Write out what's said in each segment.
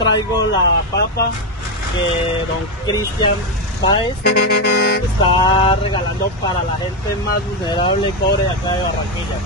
traigo la papa que don Cristian Páez está regalando para la gente más vulnerable y pobre de acá de Barranquilla.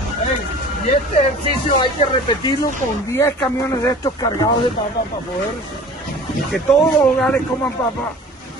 y este ejercicio hay que repetirlo con 10 camiones de estos cargados de papa para poder que todos los hogares coman papa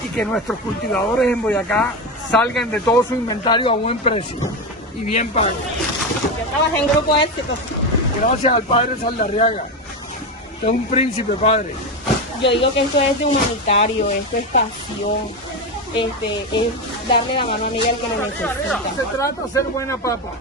y que nuestros cultivadores en Boyacá salgan de todo su inventario a buen precio y bien pagado. Yo trabajé en Grupo Éxito. Gracias al padre Saldarriaga, es un príncipe padre. Yo digo que esto es de humanitario, esto es pasión, este, es darle la mano a ella al que lo necesita. Se trata de hacer buena papa,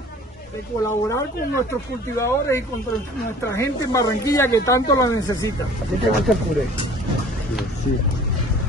de colaborar con nuestros cultivadores y con nuestra gente en Barranquilla que tanto la necesita. ¿Qué te gusta el puré? Sí.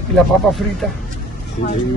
¿Y la papa frita? Sí.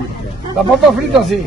La papa frita sí.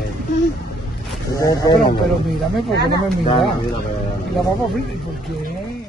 Pero, pero mírame porque no me mira. ¿Y la papa frita? ¿Y por qué?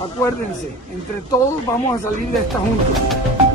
Acuérdense, entre todos vamos a salir de esta junta.